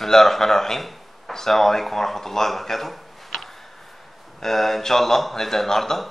بسم الله الرحمن الرحيم. السلام عليكم ورحمة الله وبركاته. آه إن شاء الله هنبدأ النهاردة.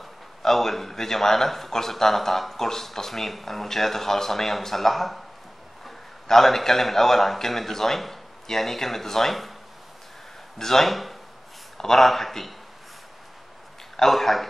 أول فيديو معانا في الكورس بتاعنا بتاع كورس تصميم المنشآت الخرسانية المسلحة. تعالى نتكلم الأول عن كلمة design يعني إيه كلمة design؟ design عبارة عن حاجتين. أول حاجة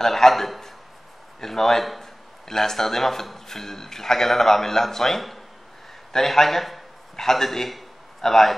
أنا بحدد المواد اللي هستخدمها في في الحاجة اللي أنا بعمل لها design تاني حاجة بحدد إيه؟ أبعاد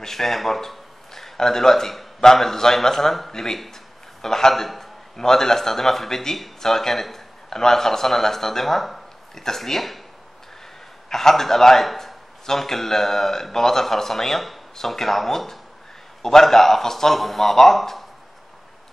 مش فاهم برضو. أنا دلوقتي بعمل design مثلا لبيت فبحدد المواد اللي هستخدمها في البيت دي سواء كانت أنواع الخرسانة اللي هستخدمها التسليح. هحدد أبعاد سمك ال- البلاطة الخرسانية سمك العمود وبرجع أفصلهم مع بعض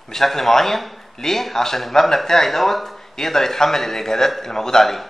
بشكل معين. ليه؟ عشان المبنى بتاعي دوت يقدر يتحمل الإجهادات اللي موجودة عليه.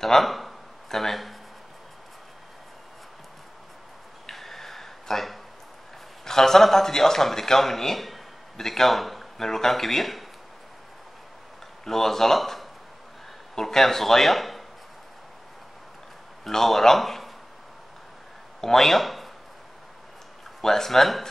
تمام؟ تمام. طيب الخرسانة بتاعتي دي أصلا بتتكون من إيه؟ بتتكون من ركام كبير اللي هو الزلط وركام صغير اللي هو الرمل ومية وأسمنت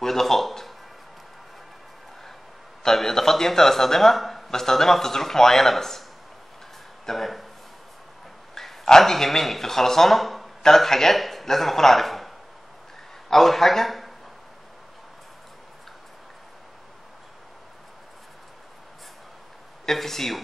وإضافات طيب الإضافات دي إمتى بستخدمها؟ بستخدمها في ظروف معينة بس تمام عندي يهمني في الخرسانة ثلاث حاجات لازم أكون عارفهم. أول حاجة اف سي يو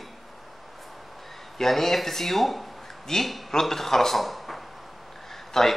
يعني إيه اف سي يو دي رتبة الخرسانة. طيب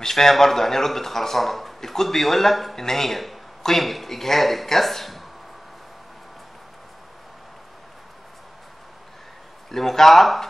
مش فاهم برضو يعني إيه رتبة الخرسانة. الكود بيقول لك إن هي قيمة إجهاد الكسر لمكعب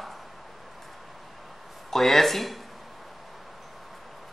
قياسي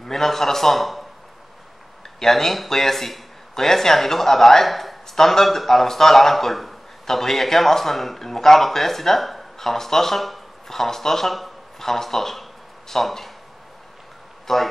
من الخرسانة. يعني إيه قياسي؟ قياسي يعني له أبعاد ستاندرد على مستوى العالم كله. طب هي كام أصلا المكعب القياسي ده؟ 15 في 15 في 15 سنتي. طيب.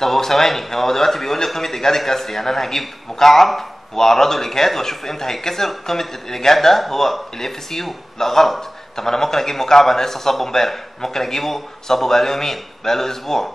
طب هو ثواني هو دلوقتي بيقول لي قيمة إجهاد الكسر يعني أنا هجيب مكعب وأعرضه لاجهاد وأشوف إمتى هيتكسر؟ قيمة الإجهاد ده هو ال Fcu لا غلط. طب أنا ممكن أجيب مكعب أنا لسه صبه امبارح. ممكن أجيبه صبه بقاله يومين بقاله أسبوع.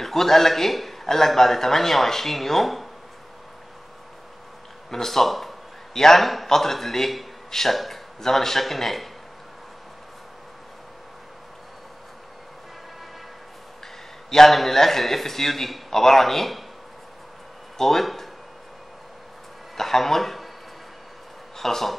الكود قال لك إيه؟ قال لك بعد 28 يوم من الصب يعني فترة الإيه؟ الشك زمن الشك النهائي. يعني من الآخر ال Fcu دي عبارة عن إيه؟ قوة تحمل خرسانة.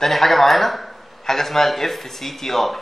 تاني حاجة معانا حاجة اسمها ال Fctr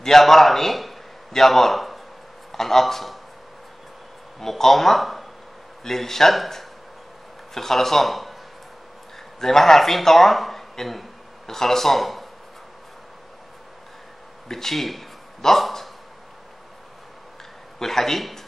دي عبارة عن إيه؟ دي عبارة عن أقصى. مقاومة للشد في الخرسانة. زي ما إحنا عارفين طبعا إن الخرسانة بتشيل ضغط والحديد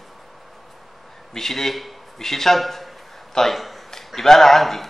بيشيل إيه؟ بيشيل شد. طيب يبقى أنا عندي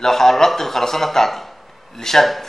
لو عرضت الخرسانة بتاعتي لشد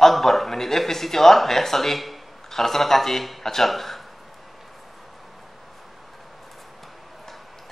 أكبر من ال Fctr هيحصل إيه؟ الخرسانة بتاعتي إيه؟ هتشرخ.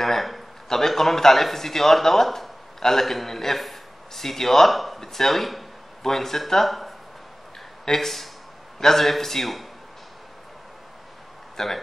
تمام. طب إيه القانون بتاع ال Fctr دوت؟ قال لك إن ال Fctr بتساوي 0.6 x جذر Fcu تمام.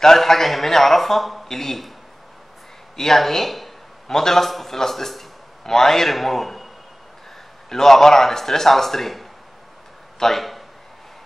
تالت حاجة يهمني أعرفها ال E E يعني إيه؟ modulus of elasticity معاير المرونة اللي هو عبارة عن stress على strain طيب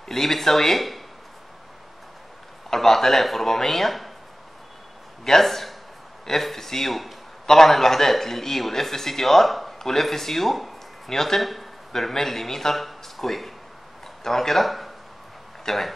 ال E بتساوي إيه؟ 4400 جذر Fcu طبعا الوحدات لل E وال Fctr وال Fcu newton per millimeter square. تمام كده؟ تمام.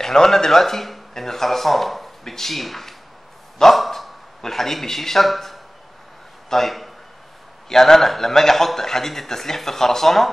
إحنا قلنا دلوقتي إن الخرسانة بتشيل ضغط والحديد بيشيل شد. طيب يعني أنا لما أجي أحط حديد التسليح في الخرسانة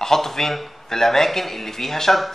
هحطه فين؟ في الأماكن اللي فيها شد.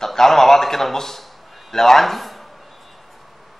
طب تعالوا مع بعض كده نبص. لو عندي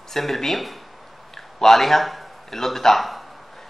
سمبل بيم وعليها اللود بتاعها.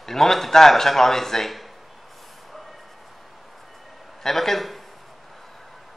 المومنت بتاعها هيبقى شكله عامل إزاي؟ هيبقى كده.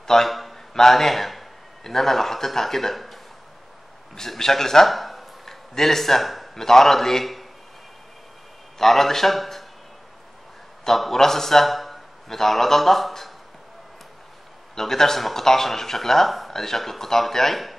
طيب معناها إن أنا لو حطيتها كده بشكل سهل ديل السهم متعرض لإيه؟ متعرض لشد. طب وراس السهم متعرضة لضغط. لو جيت أرسم القطاع عشان أشوف شكلها أدي شكل القطاع بتاعي.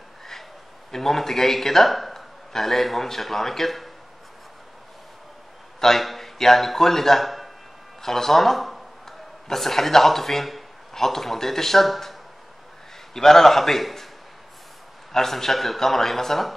ال moment جاي كده فهلاقي ال moment شكله عامل كده. طيب يعني كل ده خرسانة؟ بس الحديد احطه فين؟ احطه في منطقة الشد. يبقى أنا لو حبيت أرسم شكل الكمرة أهي مثلا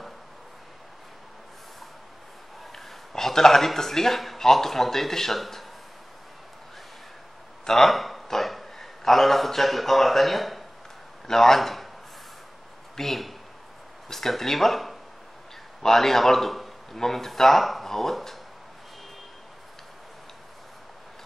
وأحط لها حديد تسليح هحطه في منطقة الشد. تمام؟ طيب تعالوا ناخد شكل كمرة تانية. لو عندي beam with cantilever وعليها برضو ال moment بتاعها أهوت.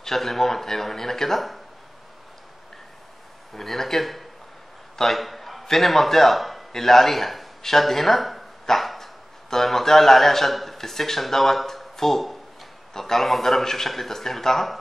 شكل ال moment هيبقى من هنا كده. ومن هنا كده. طيب فين المنطقة اللي عليها؟ شد هنا تحت. طب المنطقة اللي عليها شد في ال section دوت فوق. طب تعالوا ما نجرب نشوف شكل التسليح بتاعها.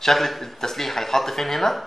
شكل التسليح هيتحط فين هنا؟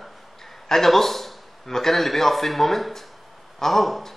هاجي أبص المكان اللي بيقف فيه ال moment. أهوت.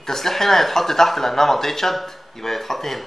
التسليح هنا هيتحط تحت لأنها منطقة شد يبقى يتحط هنا.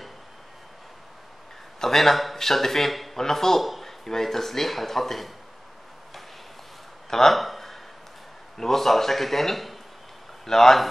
طب هنا الشد فين؟ قلنا فوق يبقى التسليح هيتحط هنا. تمام؟ نبص على شكل تاني. لو عندي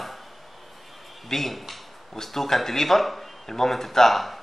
beam with two cantilever ال moment بتاعها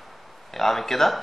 هيبقى عامل كده.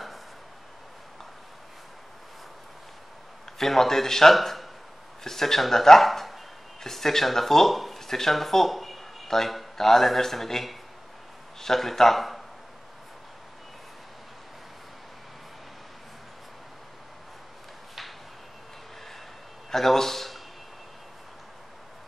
فين منطقة الشد؟ في ال section ده تحت في ال section ده فوق في ال section ده فوق. طيب تعالى نرسم الايه؟ الشكل بتاعنا هاجي أبص.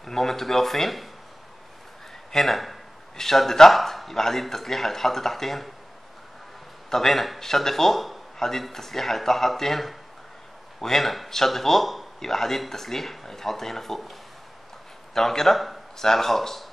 المومنت بيقف فين؟ هنا. الشد تحت يبقى حديد التسليح هيتحط تحت هنا. طب هنا الشد فوق حديد التسليح هيتحط هنا. وهنا الشد فوق يبقى حديد التسليح هيتحط هنا فوق. تمام كده؟ سهل خالص.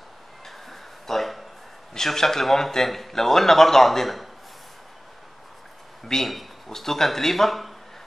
طيب نشوف شكل ال moment تاني. لو قلنا برضو عندنا beam with two cantilever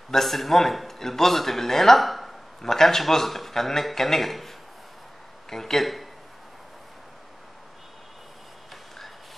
بس ال moment ال positive اللي هنا ما كانش positive كان كان negative كان كده.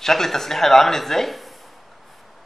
شكل التسليح هيبقى عامل إزاي؟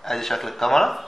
ادي شكل الكمرة.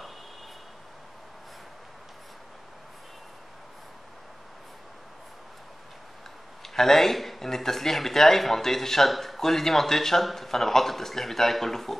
هلاقي إن التسليح بتاعي في منطقة الشد. كل دي منطقة شد فأنا بحط التسليح بتاعي كله فوق.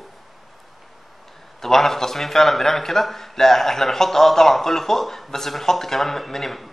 طب إحنا في التصميم فعلا بنعمل كده؟ لا إحنا بنحط آه طبعا كله فوق بس بنحط كمان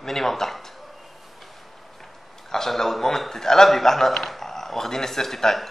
minimum تحت. عشان لو ال moment اتقلب يبقى إحنا واخدين ال safety بتاعتنا.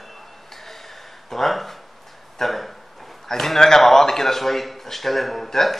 تمام؟ تمام. عايزين نراجع مع بعض كده شوية أشكال ال moment ات.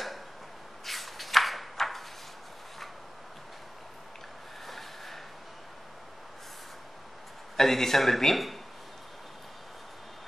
ادي دي simple beam.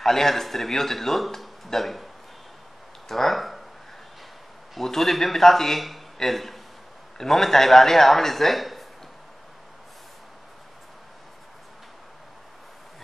عليها distributed load W تمام؟ وطول ال beam بتاعتي إيه؟ L ال moment هيبقى عليها عامل إزاي؟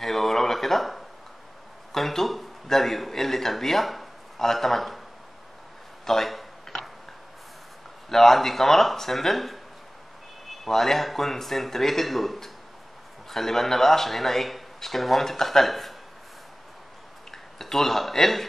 هيبقى مراوله كده. قيمته W L تربيع على 8 طيب. لو عندي كمرة simple وعليها concentrated load خلي بالنا بقى عشان هنا إيه اشكال ال moment بتختلف. طولها L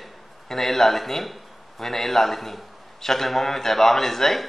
هنا L على 2 وهنا L على 2 شكل ال moment هيبقى عامل إزاي؟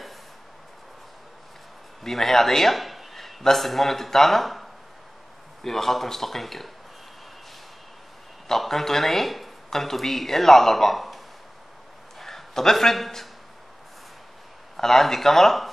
بما هي عادية بس ال moment بتاعنا بيبقى خط مستقيم كده. طب قيمته هنا إيه؟ قيمته P L على 4 طب افرض أنا عندي كمرة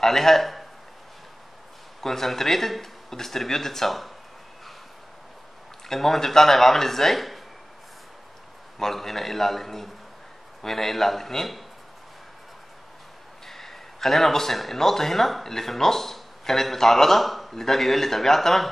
عليها concentrated و distributed سوا ال moment بتاعنا هيبقى عامل إزاي؟ برضو هنا L على 2 وهنا L على 2 خلينا نبص هنا. النقطة هنا اللي في النص كانت متعرضة ل W L تربيع على 8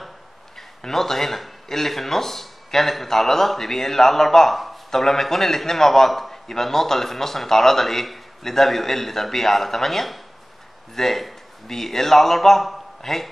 النقطة هنا اللي في النص كانت متعرضة ل P L على 4 طب لما يكون الاتنين مع بعض يبقى النقطة اللي في النص متعرضة لإيه؟ ل W L تربيع على 8 زائد P L على 4 أهي.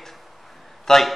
طيب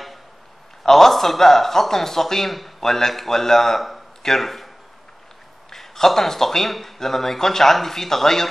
أوصل بقى خط مستقيم ولا ولا curve خط مستقيم لما ما يكونش عندي فيه تغير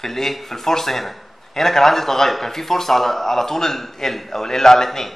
في الإيه؟ في ال force هنا. هنا كان عندي تغير كان في force على على طول L أو L على 2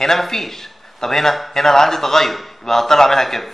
هنا مفيش. طب هنا هنا أنا عندي تغير يبقى هضطر أعملها curve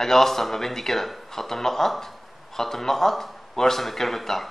هاجي أوصل ما بين دي كده خط منقط وخط منقط وأرسم ال curve بتاعه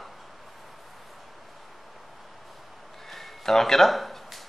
تمام كده؟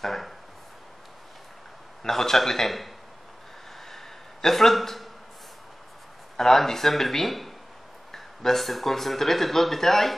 تمام. ناخد شكل تاني. افرض أنا عندي simple beam بس ال concentrated load بتاعي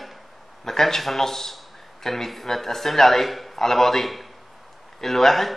ما كانش في النص. كان مت- متقسم لي على إيه؟ على بعدين L واحد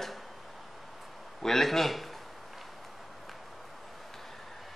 و L اتنين.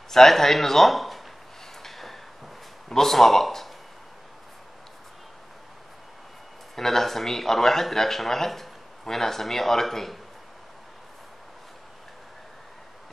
ساعتها إيه النظام؟ نبص مع بعض. هنا ده هسميه R واحد reaction واحد وهنا هسميه R اتنين.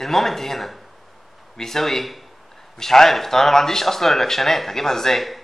ال moment هنا بيساوي إيه؟ مش عارف طب أنا ما عنديش أصلا ال reaction ات هجيبها إزاي؟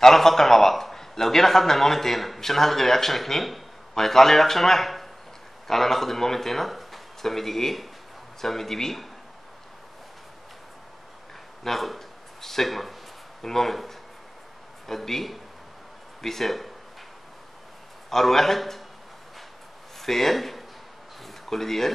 تعالوا نفكر مع بعض. لو جينا خدنا ال moment هنا مش أنا هلغي reaction اتنين وهيطلع لي reaction واحد. تعالى ناخد ال moment هنا نسمي دي A نسمي دي B. ناخد ال sigma ال moment at B بيساوي R واحد في L كل دي L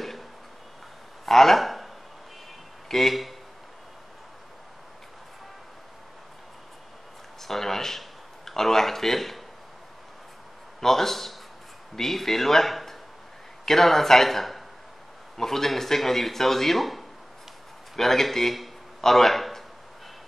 على K ثواني معلش. R واحد في L ناقص P في L واحد. كده أنا ساعتها. المفروض إن السيجما دي بتساوي zero. يبقى أنا جبت إيه؟ R واحد.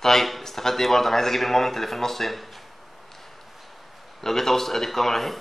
طيب استفدت إيه برضه؟ أنا عايز أجيب ال moment اللي في النص هنا. لو جيت أبص أدي الكمرة أهي.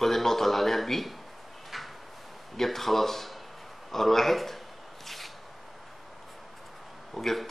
خد النقطة اللي عليها ال P جبت خلاص. R واحد. وجبت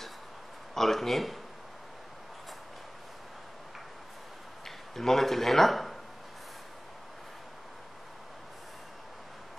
R اتنين. ال moment اللي هنا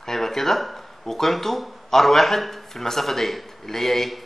هيبقى كده. وقيمته R واحد في المسافة ديت اللي هي إيه؟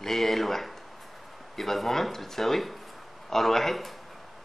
اللي هي L واحد. يبقى ال moment بتساوي R واحد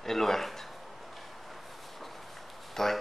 L واحد. طيب.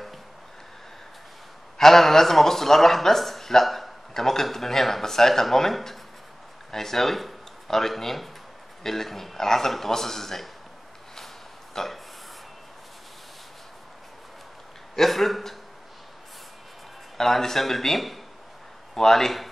هل أنا لازم أبص ل R واحد بس؟ لأ. انت ممكن من هنا بس ساعتها ال moment هيساوي R اتنين L اتنين. على حسب انت باصص إزاي. طيب. افرض أنا عندي simple beam وعليها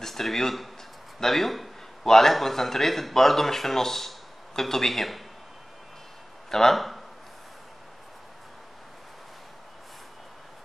distributed W وعليها concentrated برضه مش في النص قيمته P هنا. تمام؟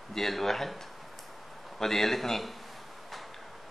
دي L واحد ودي L اتنين.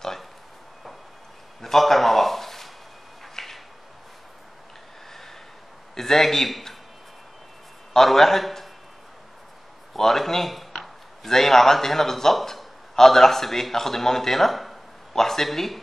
طيب. نفكر مع بعض. إزاي أجيب R واحد و R اتنين؟ زي ما عملت هنا بالظبط. هقدر احسب إيه؟ هاخد ال moment هنا واحسب لي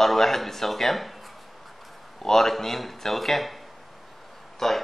R واحد بتساوي كام؟ و R اتنين بتساوي كام؟ طيب.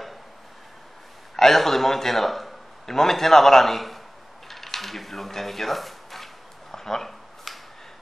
عايز اخد ال moment هنا بقى. ال moment هنا عبارة عن إيه؟ نجيب لون تاني كده. أحمر.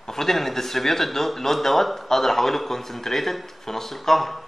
المفروض إن ال distributed load دوت أقدر أحوله concentrated في نص الكمرة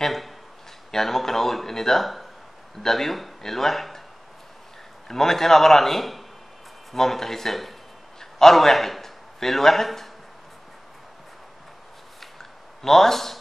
هنا. يعني ممكن أقول إن ده W L واحد ال moment هنا عبارة عن إيه؟ ال moment هيساوي. R واحد في L واحد ناقص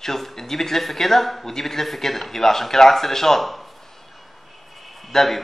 شوف دي بتلف كده ودي بتلف كده يبقى عشان كده عكس الإشارة. W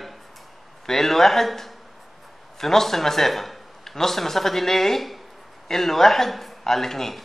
في L واحد في نص المسافة. نص المسافة دي اللي هي إيه؟ L واحد على الاتنين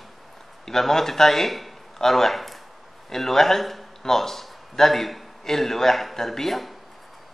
يبقى ال moment بتاعي إيه؟ ار واحد. ال واحد ناقص دبليو ال واحد تربيع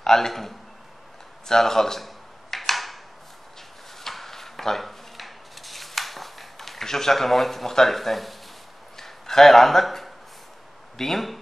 على الاتنين سهلة خالص اهي طيب. نشوف شكل moment مختلف تاني. تخيل عندك beam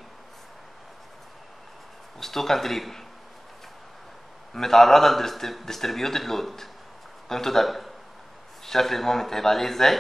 with two cantilever متعرضة ل distributed load قيمته W شكل ال moment هيبقى عليه إزاي؟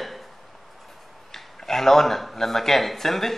إحنا قلنا لما كانت simple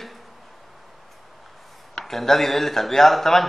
كان W L تربيع على 8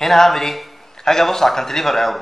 هنا هعمل إيه؟ هاجي أبص على ال cantilever الأول.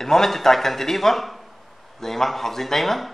ال moment بتاع ال cantilever زي ما إحنا حافظين دايما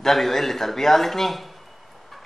W L تربيع على 2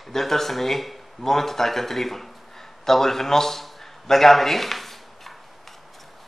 قدرت ارسم إيه؟ ال moment بتاع ال cantilever. طب واللي في النص؟ باجي أعمل إيه؟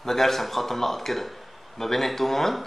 باجي أرسم خط منقط كده ما بين ال two moment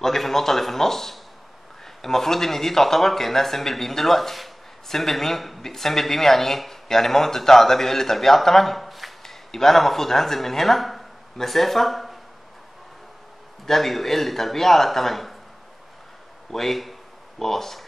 واجي في النقطة اللي في النص. المفروض إن دي تعتبر كأنها simple beam دلوقتي. simple beam simple beam يعني إيه؟ يعني ال moment بتاعها W L تربيع على 8 يبقى أنا المفروض هنزل من هنا مسافة دبليو ال تربيع على 8 وإيه؟ وأوصل.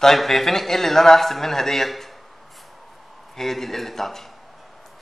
طيب هي فين ال اللي أنا هحسب منها ديت؟ هي دي ال بتاعتي.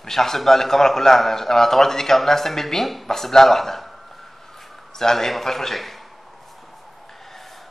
مش هحسب بقى للكاميرا كلها أنا اعتبرت دي كأنها سمبل بيم بحسب لها لوحدها. سهلة اهي ما فيهاش مشاكل.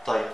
طيب.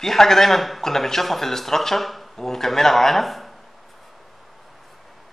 في حاجة دايما كنا بنشوفها في الاستراكشر ومكملة معانا.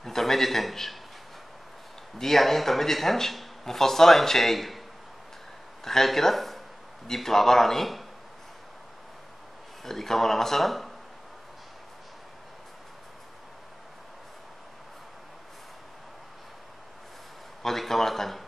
intermediate hinge. دي يعني إيه intermediate hinge مفصلة إنشائية. تخيل كده. دي بتبقى عبارة عن إيه؟ أدي كاميرا مثلا. وأدي الكاميرا التانية.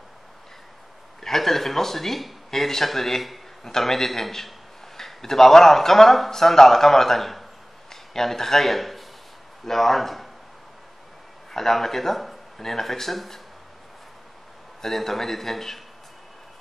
الحتة اللي في النص دي هي دي شكل الايه؟ intermediate hinge. بتبقى عبارة عن كمرة ساندة على كمرة تانية. يعني تخيل لو عندي حاجة عاملة كده من هنا fixed ادي intermediate hinge.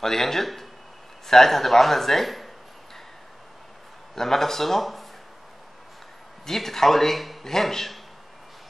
وادي hinged ساعتها هتبقى عاملة إزاي؟ لما أجي افصلها دي بتتحول إيه؟ ل hinge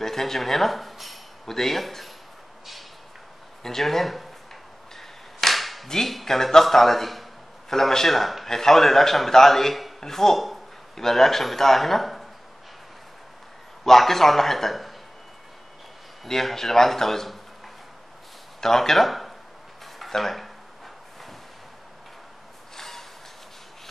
بقت hinge من هنا وديت hinge من هنا. دي كانت ضغط على دي. فلما اشيلها هيتحول ال reaction بتاعها لإيه؟ لفوق. يبقى ال reaction بتاعها هنا. وأعكسه على الناحية التانية. ليه؟ عشان يبقى عندي توازن. تمام كده؟ تمام.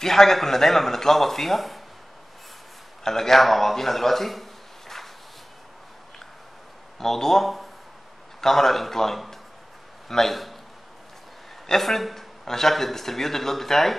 في حاجة كنا دايما بنتلخبط فيها؟ هنراجعها مع بعضينا دلوقتي. موضوع الكمرة ال inclined مايلة افرض أنا شكل ال distributed load بتاعي.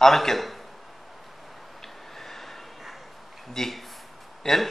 عامل كده. دي L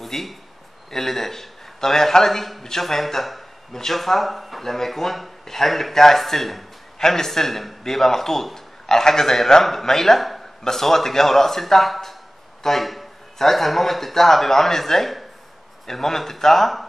ودي L dash طب هي الحالة دي بتشوفها إمتى؟ بنشوفها لما يكون الحمل بتاع السلم. حمل السلم بيبقى محطوط على حاجة زي ال ramp مايلة بس هو اتجاهه راسي لتحت. طيب. ساعتها ال moment بتاعها بيبقى عامل إزاي؟ ال moment بتاعها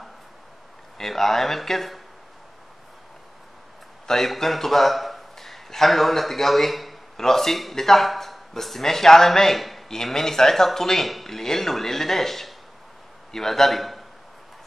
هيبقى عامل كده. طيب قيمته بقى الحمل قلنا اتجاهه إيه؟ رأسي لتحت بس ماشي على المايل يهمني ساعتها الطولين ال L و L dash يبقى W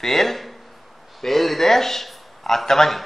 في L في L dash على التمانية.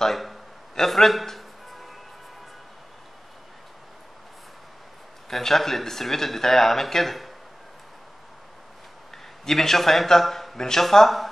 طيب افرض كان شكل ال distributed بتاعي عامل كده. دي بنشوفها إمتى؟ بنشوفها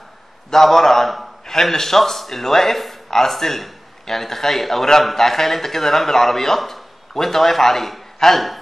ده عبارة عن حمل الشخص اللي واقف على السلم. يعني تخيل أو الرمل تخيل أنت كده رمل العربيات وأنت واقف عليه. هل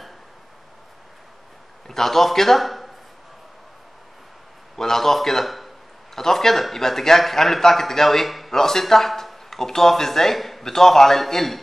أنت هتقف كده؟ ولا هتقف كده؟ هتقف كده. يبقى اتجاهك الحمل بتاعك اتجاهه إيه؟ راسي لتحت وبتقف إزاي؟ بتقف على ال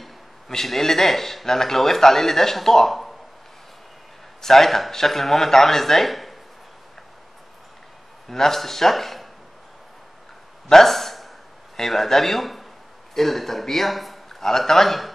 مش ال داش لأنك لو وقفت على ال داش هتقع. ساعتها شكل المومنت عامل إزاي؟ نفس الشكل بس هيبقى دبليو L تربيع على التمانية.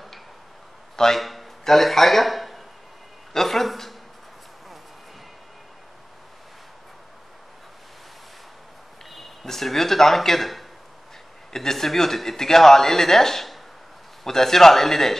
طيب تالت حاجة افرض distributed عامل كده. ال distributed اتجاهه على L dash وتأثيره على L dash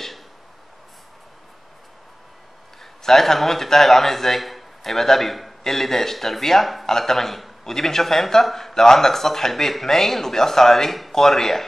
ساعتها ال moment بتاعي هيبقى عامل إزاي؟ هيبقى W L dash تربيع على 8 ودي بنشوفها إمتى؟ لو عندك سطح البيت مايل وبيأثر عليه قوى الرياح.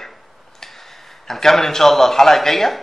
هنكمل إن شاء الله الحلقة الجاية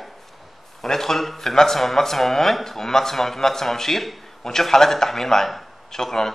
وندخل في ال maximum maximum moment وال maximum maximum shear ونشوف حالات التحميل معانا. شكرا.